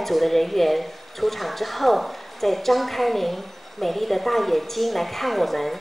组的人员出场之后，再张开您美丽的大眼睛来看我们，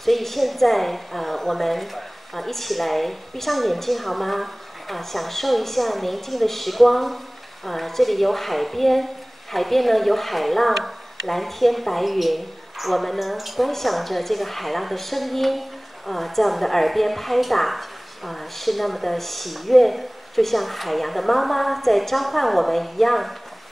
所以现在呃我们。啊，一起来闭上眼睛好吗？啊，享受一下宁静的时光。啊，这里有海边，海边呢有海浪，蓝天白云。我们呢观想着这个海浪的声音，啊，在我们的耳边拍打，啊，是那么的喜悦，就像海洋的妈妈在召唤我们一样。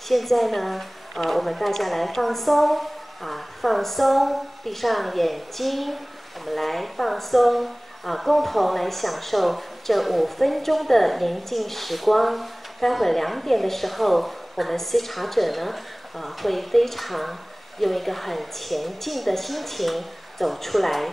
现在呢，呃，我们大家来放松，啊，放松，闭上眼睛，我们来放松。啊，共同来享受这五分钟的宁静时光。待会两点的时候，我们思茶者呢，啊，会非常用一个很前进的心情走出来，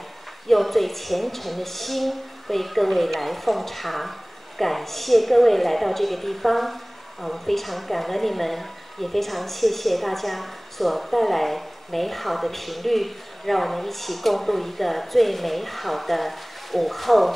用最虔诚的心为各位来奉茶。感谢各位来到这个地方，啊，我，非常感恩你们，也非常谢谢大家所带来美好的频率，让我们一起共度一个最美好的。午后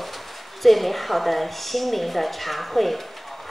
最美好的心灵的茶会，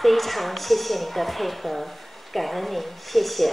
非常谢谢您的配合，感恩您，谢谢。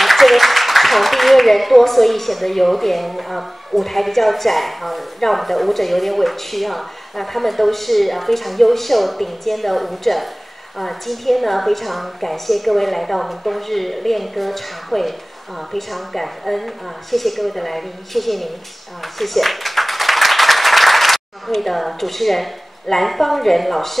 今天呢，非常感谢各位来到我们冬日练歌茶会啊、非常感恩啊、谢谢各位的来临，谢谢您啊、谢谢。茶会的主持人蓝方仁老师。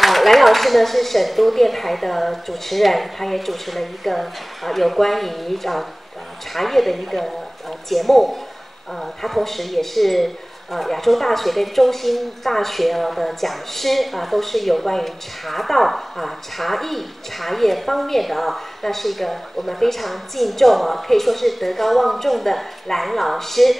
啊，蓝老师呢是省都电台的主持人，他也主持了一个啊有关于啊呃茶叶的一个呃节目，呃，他同时也是呃亚洲大学跟中兴大学呃的讲师啊，都是有关于茶道啊茶艺茶叶方面的啊，那是一个我们非常敬重啊，可以说是德高望重的蓝老师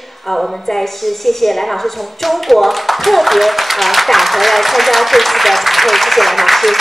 啊，我们再次谢谢蓝老师从中国特别啊赶回来参加这次的茶会，谢谢蓝老师。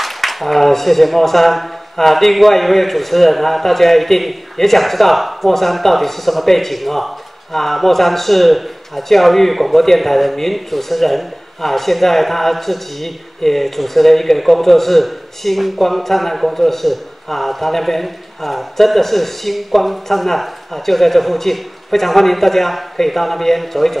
啊，谢谢莫山啊。另外一位主持人呢，大家一定也想知道莫山到底是什么背景哦。啊，莫山是啊教育广播电台的名主持人啊，现在他自己也主持了一个工作室——星光灿烂工作室啊，他那边啊真的是星光灿烂啊，就在这附近，非常欢迎大家可以到那边走一走。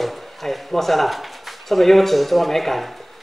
哎，莫山啊，这么优质，这么美感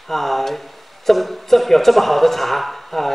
啊，这么这有这么好的茶啊，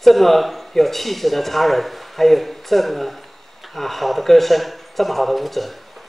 这么有气质的茶人，还有这么啊好的歌声，这么好的舞者，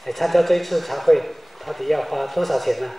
来参加这一次茶会，到底要花多少钱呢？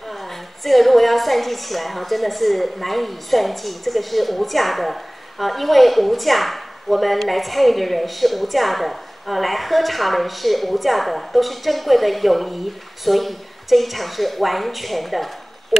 啊，这个如果要算计起来哈，真的是难以算计。这个是无价的啊，因为无价，我们来参与的人是无价的啊，来喝茶人是无价的，都是珍贵的友谊，所以这一场是完全的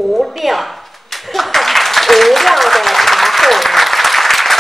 无料，无料的茶会。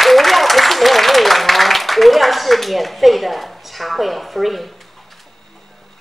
无料不是没有内容哦，无料是免费的茶会哦，free。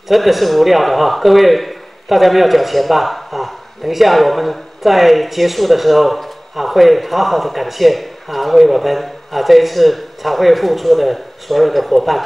真的是无聊的哈，各位大家没有缴钱吧？啊，等一下我们在结束的时候啊，会好好的感谢啊，为我们啊这一次茶会付出的所有的伙伴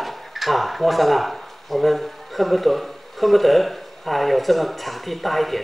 啊，莫山啊，我们恨不得恨不得啊有这么场地大一点。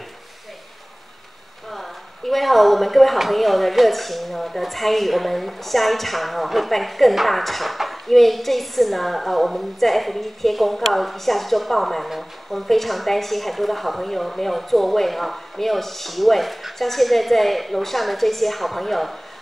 因为哈，我们各位好朋友的热情呢的参与，我们下一场哦会办更大场。因为这一次呢，呃，我们在 FB 贴公告，一下子就爆满了。我们非常担心很多的好朋友没有座位啊，没有席位。像现在在楼上的这些好朋友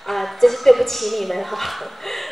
啊，真是对不起你们哈。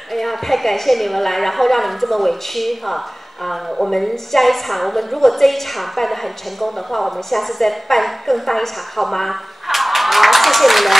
哎呀，太感谢你们来，然后让你们这么委屈哈。啊，我们下一场，我们如果这一场办得很成功的话，我们下次再办更大一场，好吗？好，谢谢你们。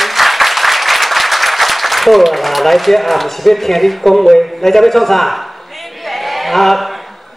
好啊，来这啊，是要听你讲话，来这要创啥？啊。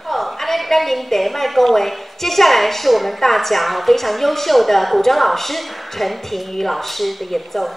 好，阿来跟您得麦恭维。接下来是我们大奖哦，非常优秀的古筝老师陈庭宇老师的演奏。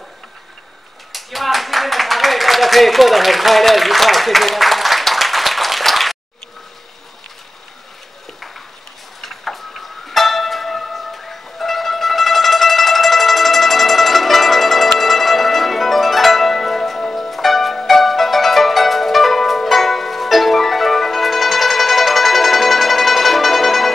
希望今天的茶会大家可以过得很快乐愉快，谢谢大家。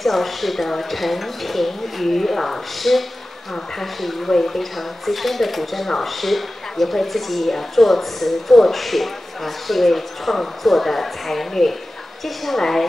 教室的陈平宇老师啊，他是一位非常资深的古筝老师，也会自己呃作词作曲啊，是一位创作的才女。接下来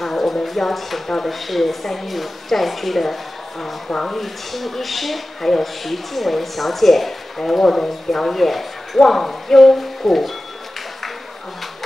啊，我们邀请到的是三义战区的啊黄玉清医师，还有徐静雯小姐来为我们表演《忘忧谷》。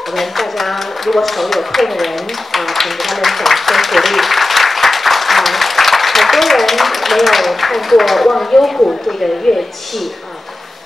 我们大家如果手有空的人啊，请给他们掌声鼓励。啊，很多人没有看过忘忧谷的乐器啊，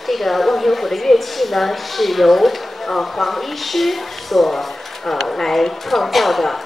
这个忘忧谷的乐器呢是由呃黄医师所呃来创造的，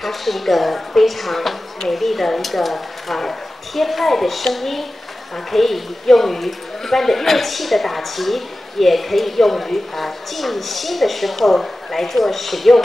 它是一个非常美丽的一个啊天籁的声音啊，可以用于一般的乐器的打击。也可以用于啊静心的时候来做使用。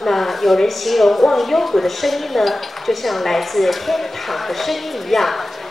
那有人形容忘忧谷的声音呢，就像来自天堂的声音一样；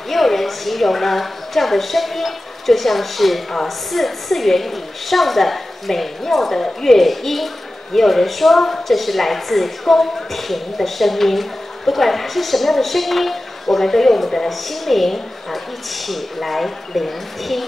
也有人形容呢，这样的声音就像是啊四次元以上的美妙的乐音。也有人说这是来自宫廷的声音。不管它是什么样的声音，我们都用我们的心灵啊一起来聆听。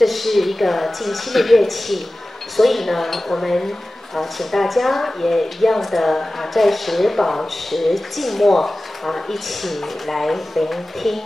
这是一个近期的乐器，所以呢，我们啊，请大家也一样的啊，暂时保持静默啊，一起来聆听。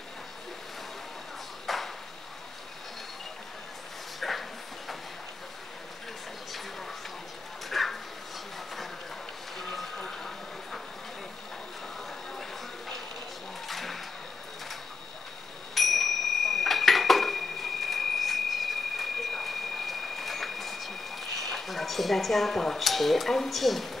请大家保持安静。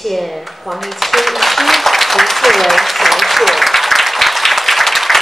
谢谢黄玉清医师、陈素文小姐。嗯，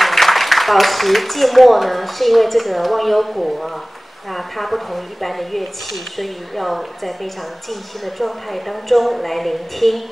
保持寂寞呢，是因为这个忘忧谷啊，那它不同于一般的乐器，所以要在非常静心的状态当中来聆听。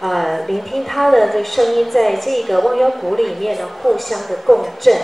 呃，聆听它的这声音，在这个忘忧谷里面呢，互相的共振，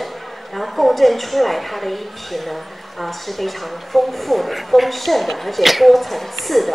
然后共振出来它的音频呢，啊是非常丰富的、丰盛的，而且多层次的。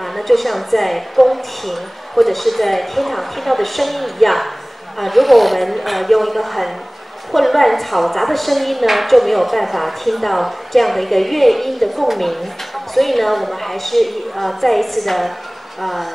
啊，那就像在宫廷或者是在天堂听到的声音一样。啊，如果我们呃用一个很混乱嘈杂的声音呢，就没有办法听到这样的一个乐音的共鸣。所以呢，我们还是呃再一次的呃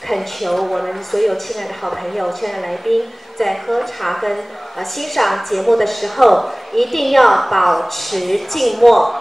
恳求我们所有亲爱的好朋友、亲爱的来宾，在喝茶跟呃欣赏节目的时候，一定要保持静默。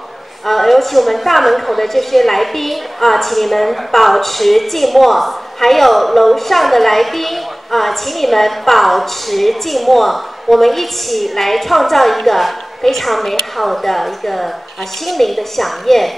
呃，有请我们大门口的这些来宾啊，请你们保持静默；还有楼上的来宾啊，请你们保持静默。我们一起来创造一个非常美好的一个啊心灵的响宴。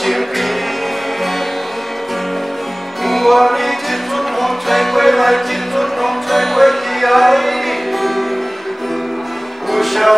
心边，我你一阵风吹过来，一阵风吹过去，爱你。有谁人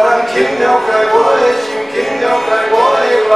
了解我的心，肯了解我的温？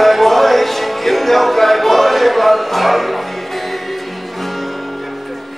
解我的心情，了解我的烦恼。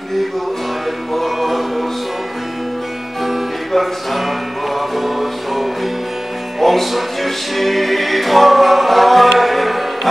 你不爱我无所谓，你不爱我无所谓，往事就是我爱。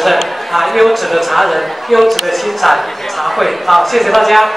的啊，优质的茶人，优质的欣赏茶会，好，谢谢大家。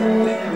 Thank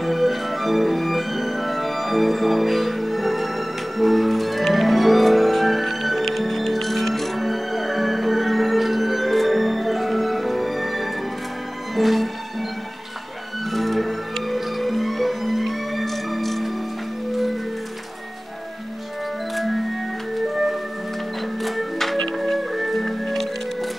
you.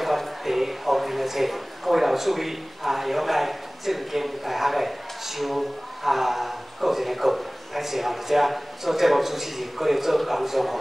拢相关第一方面的册。各位老师哩啊，会晓来正经大学的修啊，各一个课，开始吼，或者做节目主持人，搁咧做工商服务，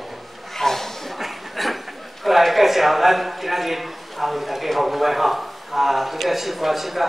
哎。过来介绍咱今仔日啊为大家服务的吼啊，这个是关心个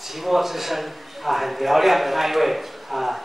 寂寞之声啊，很嘹亮的那一位啊，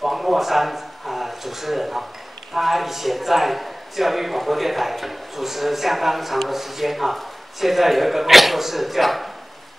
王墨山啊主持人哈，他以前在教育广播电台主持相当长的时间哈，现在有一个工作室叫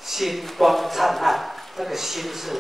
星光灿烂，这个星是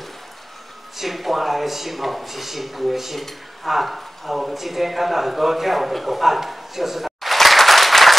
星光来的星哦，不是新都的星啊啊，我们今天看到很多跳舞的伙伴，就是他。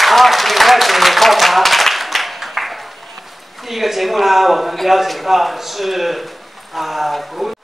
好，请开始泡茶。第一个节目呢，我们邀请到的是啊古。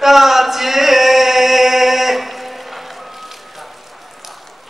大姐？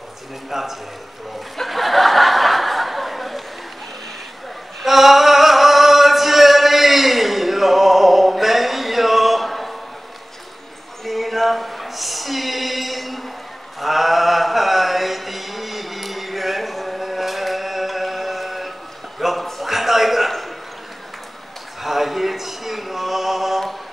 我今天大姐。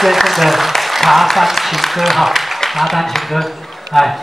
先生的茶山情歌哈，茶山情歌。来，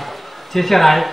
接下来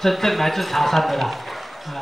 真正来自茶山的啦，呃，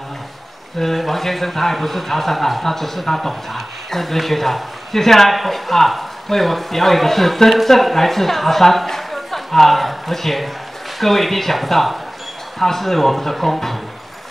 呃，王先生他也不是茶山的，他只是他懂茶，认真学茶。接下来啊，为我们表演的是真正来自茶山啊，而且各位一定想不到，他是我们的公仆，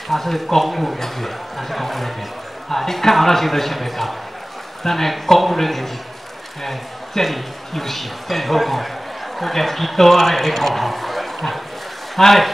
他是公务人员，他是公务人员啊，你看好那些都想不到。咱的公务人员是，诶，这里优秀，这里好看，我家几多啊，有咧看吼。来，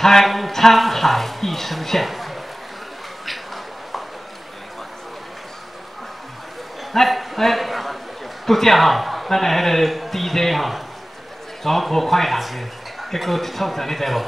沧沧海一声笑。来来，拄则吼，咱来迄个 DJ 吼，全部看人的，结果创啥你知无？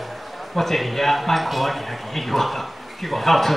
我坐伫遐麦克我行去，去外去外口吹，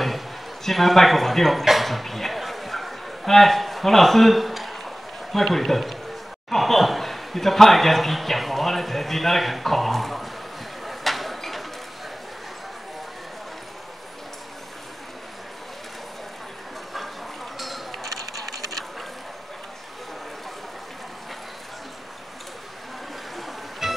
即摆麦克我叫我行出去啊。来，洪老师，麦克里的。哦，你这拍人家皮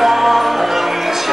欢笑，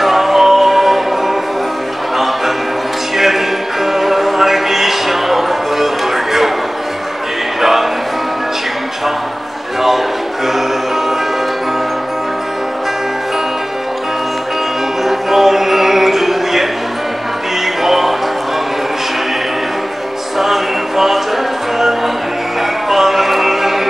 那门前可爱的小河流，依然清唱老歌。